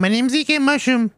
My name's ZKMushroom.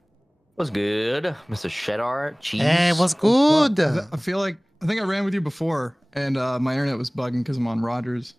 What's good, Mr. Cheddar Cheese? Hey, what's oh, good? I I feel like I think I ran with you before, and uh, my internet was bugging because I'm on Rogers.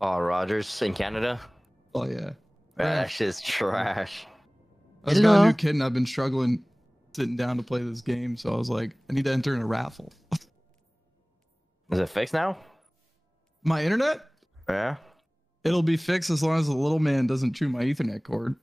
Oh, Rogers in Canada. Oh yeah. Trash is trash. I was got a new kid and I've been struggling sitting down to play this game, so I was like, I need to enter in a raffle. Is it fixed now? My internet? Yeah. It'll be fixed as long as the little man doesn't chew my Ethernet cord.